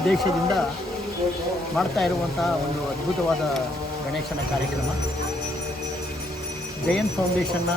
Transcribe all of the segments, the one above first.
ಉದ್ದೇಶದಿಂದ ಮಾಡ್ತಾ ಇರುವಂತಹ ಒಂದು ಅದ್ಭುತವಾದ ಗಣೇಶನ ಕಾರ್ಯಕ್ರಮ. ಜಯಂತ್ ಫೌಂಡೇಶನ್ನ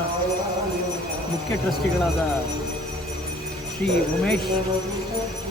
ಮುಖ್ಯ ಟ್ರಸ್ಟಿಗಳಾದ ಶ್ರೀ ಉಮೇಶ್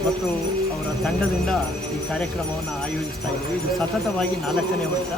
ಮತ್ತು ಅವರ ತಂಡದಿಂದ ಈ ಕಾರ್ಯಕ್ರಮವನ್ನು ಆಯೋಜಿಸ್ತಾ ಇದ್ದೀವಿ. ಇದು ಸತತವಾಗಿ ನಾಲ್ಕನೇ ವರ್ಷ.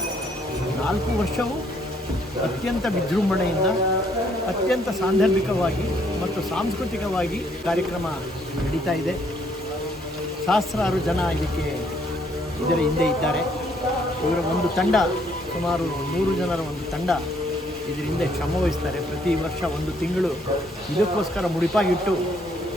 ನಾಲ್ಕು ವರ್ಷವೂ ಅತ್ಯಂತ ವಿಜೃಂಭಣೆಯಿಂದ, ಅತ್ಯಂತ ಸಾಂದರ್ಭಿಕವಾಗಿ ಮತ್ತು ಸಾಂಸ್ಕೃತಿಕವಾಗಿ ಕಾರ್ಯಕ್ರಮ ನಡೀತಾ ಇದೆ. ಸಹಸ್ರಾರು ಜನ ಇದಕ್ಕೆ ಇದರ ಹಿಂದೆ ಇದ್ದಾರೆ. ಇವರ ಒಂದು ತಂಡ, ಸುಮಾರು ನೂರು ಜನರ ಒಂದು ತಂಡ ಇದರ ಹಿಂದೆ ಶ್ರಮ ವಹಿಸ್ತಾರೆ. ಪ್ರತಿ ವರ್ಷ ಒಂದು ತಿಂಗಳು ಇದಕ್ಕೋಸ್ಕರ ಮುಡಿಪಾಗಿಟ್ಟು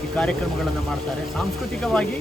ಈ ಕಾರ್ಯಕ್ರಮಗಳನ್ನು ಮಾಡ್ತಾರೆ. ಸಾಂಸ್ಕೃತಿಕವಾಗಿ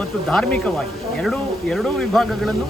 ಮತ್ತು ಧಾರ್ಮಿಕವಾಗಿ ಎರಡೂ ಎರಡೂ ವಿಭಾಗಗಳನ್ನು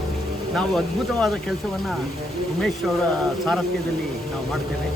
ನಾವು ಅದ್ಭುತವಾದ ಕೆಲಸವನ್ನು ಉಮೇಶ್ ಅವರ ಸಾರಥ್ಯದಲ್ಲಿ ನಾವು ಮಾಡ್ತೇವೆ.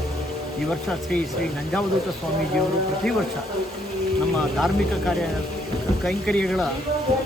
ಈ ವರ್ಷ ಶ್ರೀ ಶ್ರೀ ನಂಜಾವಧೂತ ಸ್ವಾಮೀಜಿಯವರು ಪ್ರತಿ ವರ್ಷ ನಮ್ಮ ಧಾರ್ಮಿಕ ಕಾರ್ಯ ಕೈಂಕರ್ಯಗಳ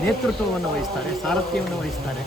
ನೇತೃತ್ವವನ್ನು ವಹಿಸ್ತಾರೆ, ಸಾರಥ್ಯವನ್ನು ವಹಿಸ್ತಾರೆ.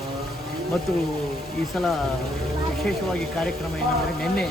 ಮತ್ತು ಈ ಸಲ ವಿಶೇಷವಾಗಿ ಕಾರ್ಯಕ್ರಮ ಏನೆಂದರೆ ನಿನ್ನೆ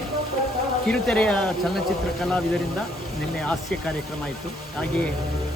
ಕಿರುತೆರೆಯ ಚಲನಚಿತ್ರ ಕಲಾವಿದರಿಂದ ನಿನ್ನೆ ಹಾಸ್ಯ ಕಾರ್ಯಕ್ರಮ ಇತ್ತು ಹಾಗೆಯೇ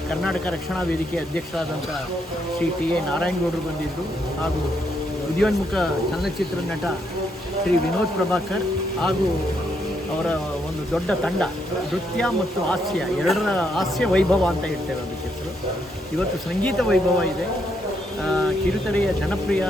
ಕರ್ನಾಟಕ ರಕ್ಷಣಾ ವೇದಿಕೆ ಅಧ್ಯಕ್ಷರಾದಂಥ ಶ್ರೀ ಟಿ ಎ ನಾರಾಯಣಗೌಡರು ಬಂದಿದ್ದರು ಹಾಗೂ ಉದಯೋನ್ಮುಖ ಚಲನಚಿತ್ರ ನಟ ಶ್ರೀ ವಿನೋದ್ ಪ್ರಭಾಕರ್ ಹಾಗೂ ಅವರ ಒಂದು ದೊಡ್ಡ ತಂಡ, ನೃತ್ಯ ಮತ್ತು ಹಾಸ್ಯ, ಎರಡರ ಹಾಸ್ಯ ವೈಭವ ಅಂತ ಹೇಳ್ತೇವೆ ಅದಕ್ಕೆ ಹೆಸರು. ಇವತ್ತು ಸಂಗೀತ ವೈಭವ ಇದೆ. ಕಿರುತೆರೆಯ ಜನಪ್ರಿಯ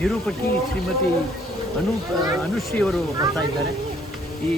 ನಿರೂಪಕಿ ಶ್ರೀಮತಿ ಅನು, ಅನುಶ್ರೀ ಅವರು ಬರ್ತಾ ಇದ್ದಾರೆ. ಈ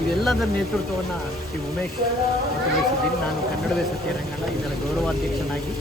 ಇವೆಲ್ಲದರ ನೇತೃತ್ವವನ್ನು ಶ್ರೀ ಉಮೇಶ್ ವಹಿಸಿದ್ದೀನಿ ನಾನು ಕನ್ನಡವೇ ಸತ್ಯರಂಗಣ ಇದರ ಗೌರವಾಧ್ಯಕ್ಷನಾಗಿ.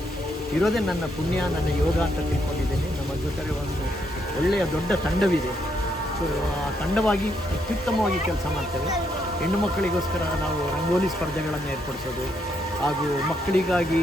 ಇರೋದೇ ನನ್ನ ಪುಣ್ಯ, ನನ್ನ ಯೋಗ ಅಂತ ತಿಳ್ಕೊಂಡಿದ್ದೇನೆ. ನಮ್ಮ ಜೊತೆ ಒಂದು ಒಳ್ಳೆಯ ದೊಡ್ಡ ತಂಡವಿದೆ. ಆ, ತಂಡವಾಗಿ ಅತ್ಯುತ್ತಮವಾಗಿ ಕೆಲಸ ಮಾಡ್ತೇವೆ. ಹೆಣ್ಣು ಮಕ್ಕಳಿಗೋಸ್ಕರ ನಾವು ರಂಗೋಲಿ ಸ್ಪರ್ಧೆಗಳನ್ನು ಏರ್ಪಡಿಸೋದು ಹಾಗೂ ಮಕ್ಕಳಿಗಾಗಿ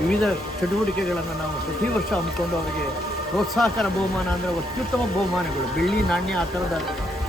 ವಿವಿಧ ಚಟುವಟಿಕೆಗಳನ್ನು ನಾವು ಪ್ರತಿ ವರ್ಷ ಹಮ್ಮಿಕೊಂಡು ಅವರಿಗೆ ಪ್ರೋತ್ಸಾಹಕರ ಬಹುಮಾನ ಅಂದರೆ ಅತ್ಯುತ್ತಮ ಬಹುಮಾನಗಳು. ಬೆಳ್ಳಿ, ನಾಣ್ಯ ಆ ಥರದ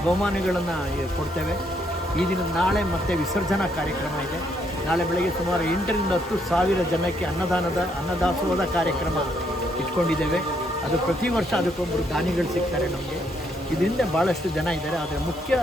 ಬಹುಮಾನಗಳನ್ನು ಕೊಡ್ತೇವೆ. ಈ ದಿನ ನಾಳೆ ಮತ್ತೆ ವಿಸರ್ಜನಾ ಕಾರ್ಯಕ್ರಮ ಇದೆ. ನಾಳೆ ಬೆಳಗ್ಗೆ ಸುಮಾರು ಎಂಟರಿಂದ ಹತ್ತು ಸಾವಿರ ಜನಕ್ಕೆ ಅನ್ನದಾನದ, ಅನ್ನದಾಸೋಹದ ಕಾರ್ಯಕ್ರಮ ಇಟ್ಕೊಂಡಿದ್ದೇವೆ. ಅದು ಪ್ರತಿ ವರ್ಷ ಅದಕ್ಕೊಬ್ಬರು ದಾನಿಗಳು ಸಿಗ್ತಾರೆ ನಮಗೆ. ಇದರಿಂದ ಭಾಳಷ್ಟು ಜನ ಇದ್ದಾರೆ. ಆದರೆ ಮುಖ್ಯ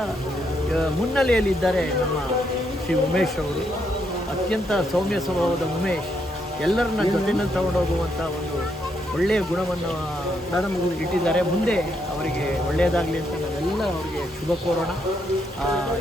ಮುನ್ನೆಲೆಯಲ್ಲಿದ್ದಾರೆ ನಮ್ಮ ಶ್ರೀ ಉಮೇಶ್ ಅವರು. ಅತ್ಯಂತ ಸೌಮ್ಯ ಸ್ವಭಾವದ ಉಮೇಶ್. ಎಲ್ಲರನ್ನ ಜೊತೆಯಲ್ಲಿ ತಗೊಂಡೋಗುವಂಥ ಒಂದು ಒಳ್ಳೆಯ ಗುಣವನ್ನು ನಾನು ಇಟ್ಟಿದ್ದಾರೆ. ಮುಂದೆ ಅವರಿಗೆ ಒಳ್ಳೆಯದಾಗಲಿ ಅಂತ ನಾವೆಲ್ಲ ಅವರಿಗೆ ಶುಭ ಕೋರೋಣ.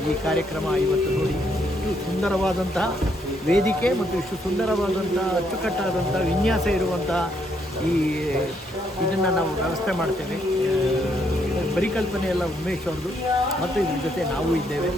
ಈ ಕಾರ್ಯಕ್ರಮ ಇವತ್ತು ನೋಡಿ ಇಷ್ಟು ಸುಂದರವಾದಂತಹ ವೇದಿಕೆ ಮತ್ತು ಇಷ್ಟು ಸುಂದರವಾದಂಥ ಅಚ್ಚುಕಟ್ಟಾದಂಥ ವಿನ್ಯಾಸ ಇರುವಂಥ ಈ, ಇದನ್ನು ನಾವು ವ್ಯವಸ್ಥೆ ಮಾಡ್ತೇವೆ. ಪರಿಕಲ್ಪನೆ ಎಲ್ಲ ಉಮೇಶ್ ಅವ್ರದ್ದು. ಮತ್ತು ಇದ್ರ ಜೊತೆ ನಾವು ಇದ್ದೇವೆ.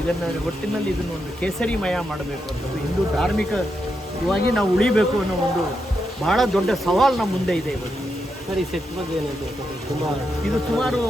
ಇದನ್ನು ಒಟ್ಟಿನಲ್ಲಿ ಇದನ್ನು ಒಂದು ಕೇಸರಿಮಯ ಮಾಡಬೇಕು ಅಂತ. ಹಿಂದೂ ಧಾರ್ಮಿಕವಾಗಿ ನಾವು ಉಳಿಬೇಕು ಅನ್ನೋ ಒಂದು ಬಹಳ ದೊಡ್ಡ ಸವಾಲು ನಮ್ಮ ಮುಂದೆ ಇದೆ ಇವತ್ತು ಸರಿ ಸೆಟ್ ಬಗ್ಗೆ ಸುಮಾರು. ಇದು ಸುಮಾರು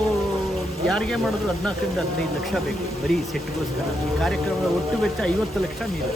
ಯಾರಿಗೆ ಮಾಡಿದ್ರು ಹದಿನಾಲ್ಕರಿಂದ ಹದಿನೈದು ಲಕ್ಷ ಬೇಕು. ಬರೀ ಸೆಟ್ಗೋಸ್ಕರ. ಈ ಕಾರ್ಯಕ್ರಮದ ಒಟ್ಟು ವೆಚ್ಚ ಐವತ್ತು ಲಕ್ಷ ನೀರು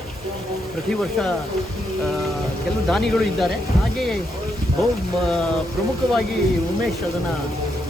ಪ್ರತಿ ವರ್ಷ ಕೆಲವು ದಾನಿಗಳು ಇದ್ದಾರೆ. ಹಾಗೆಯೇ ಬಹು ಪ್ರಮುಖವಾಗಿ ಉಮೇಶ್ ಅದನ್ನು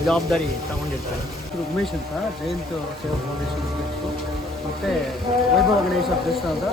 ಜವಾಬ್ದಾರಿ ತಗೊಂಡಿರ್ತಾರೆ. ಉಮೇಶ್ ಅಂತ, ಜಯಂತ್ ಸೇವಾ ಫೌಂಡೇಶನ್ ಅಧ್ಯಕ್ಷರು ಮತ್ತು ವೈಭವ ಗಣೇಶ ಅಧ್ಯಕ್ಷರಾದ ಅಂತ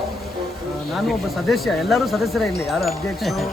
ನಾನು ಒಬ್ಬ ಸದಸ್ಯ, ಎಲ್ಲರೂ ಸದಸ್ಯರೇ ಇಲ್ಲಿ, ಯಾರು ಅಧ್ಯಕ್ಷರು,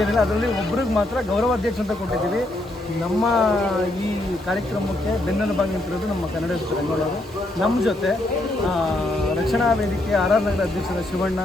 ಏನಿಲ್ಲ, ಅದರಲ್ಲಿ ಒಬ್ರಿಗೆ ಮಾತ್ರ ಗೌರವ ಅಧ್ಯಕ್ಷ ಅಂತ ಕೊಟ್ಟಿದ್ದೀವಿ. ನಮ್ಮ ಈ ಕಾರ್ಯಕ್ರಮಕ್ಕೆ ಬೆನ್ನೆಲುಬಾಗಿ ನಿಂತಿರೋದು ನಮ್ಮ ಕನ್ನಡ ರಂಗೋಳವರು ನಮ್ಮ ಜೊತೆ ರಕ್ಷಣಾ ವೇದಿಕೆ ಆರ್ ಆರ್ ನಗರ ಅಧ್ಯಕ್ಷರ ಶಿವಣ್ಣ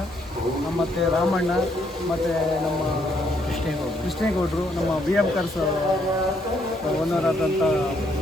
ಮತ್ತು ರಾಮಣ್ಣ, ಮತ್ತು ನಮ್ಮ ಕೃಷ್ಣೇಗೌಡರು ನಮ್ಮ ಬಿ ಎಂ ಕರ್ಸ್ ಓನರಾದಂಥ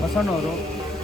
ಬಸಣ್ಣವರು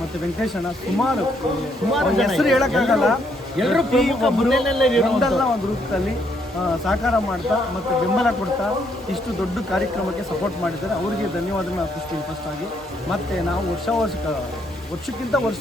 ಮತ್ತು ವೆಂಕಟೇಶಣ್ಣ ಸುಮಾರು ಸುಮಾರು ಹೆಸರು. ಹೇಳೋಕ್ಕಾಗಲ್ಲ. ಎಲ್ಲರೂ ಒಂದಲ್ಲ ಒಂದು ರೂಪದಲ್ಲಿ ಸಹಕಾರ ಮಾಡ್ತಾ ಮತ್ತು ಬೆಂಬಲ ಕೊಡ್ತಾ ಇಷ್ಟು ದೊಡ್ಡ ಕಾರ್ಯಕ್ರಮಕ್ಕೆ ಸಪೋರ್ಟ್ ಮಾಡಿದ್ದಾರೆ. ಅವರಿಗೆ ಧನ್ಯವಾದಗಳನ್ನ ಅರ್ಪಿಸ್ತೀನಿ ಫಸ್ಟ್ ಆಗಿ. ಮತ್ತು ನಾವು ವರ್ಷ ವರ್ಷ ವರ್ಷಕ್ಕಿಂತ ವರ್ಷ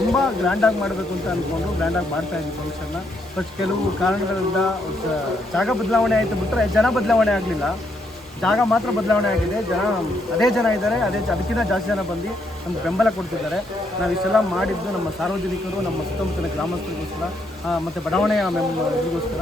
ತುಂಬ ಗ್ರ್ಯಾಂಡಾಗಿ ಮಾಡಬೇಕು ಅಂತ ಅಂದ್ಕೊಂಡು ಗ್ರ್ಯಾಂಡಾಗಿ ಮಾಡ್ತಾ ಇದ್ದೀವಿ ಫಂಕ್ಷನ್ನ ಫಸ್ಟ್ ಕೆಲವು ಕಾರಣಗಳಿಂದ ಜಾಗ ಬದಲಾವಣೆ ಆಯಿತು ಬಿಟ್ಟರೆ ಜನ ಬದಲಾವಣೆ ಆಗಲಿಲ್ಲ. ಜಾಗ ಮಾತ್ರ ಬದಲಾವಣೆ ಆಗಿದೆ. ಜನ ಅದೇ ಜನ ಇದ್ದಾರೆ, ಅದೇ ಅದಕ್ಕಿಂತ ಜಾಸ್ತಿ ಜನ ಬಂದು ನಮ್ಗೆ ಬೆಂಬಲ ಕೊಡ್ತಿದ್ದಾರೆ. ನಾವು ಇಷ್ಟೆಲ್ಲ ಮಾಡಿದ್ದು ನಮ್ಮ ಸಾರ್ವಜನಿಕರು, ನಮ್ಮ ಸುತ್ತಮುತ್ತಲಿನ ಗ್ರಾಮಸ್ಥರಿಗೋಸ್ಕರ ಮತ್ತು ಬಡಾವಣೆಯ ಇದಕ್ಕೋಸ್ಕರ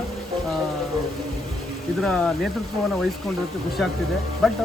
ಇದರ ನೇತೃತ್ವವನ್ನು ವಹಿಸ್ಕೊಂಡಿರೋದು ಖುಷಿ ಆಗ್ತಿದೆ. ಬಟ್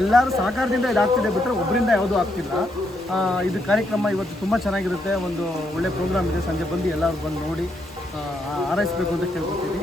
ಎಲ್ಲರೂ ಸಹಕಾರದಿಂದ ಇದಾಗ್ತಿದೆ ಬಿಟ್ಟರೆ ಒಬ್ಬರಿಂದ ಯಾವುದೂ ಆಗ್ತಿಲ್ಲ. ಇದು ಕಾರ್ಯಕ್ರಮ ಇವತ್ತು ತುಂಬ ಚೆನ್ನಾಗಿರುತ್ತೆ. ಒಂದು ಒಳ್ಳೆ ಪ್ರೋಗ್ರಾಮ್ ಇದೆ. ಸಂಜೆ ಬಂದು ಎಲ್ಲರೂ ಬಂದು ನೋಡಿ ಆರೈಸಬೇಕು ಅಂತ ಕೇಳ್ಕೊತೀವಿ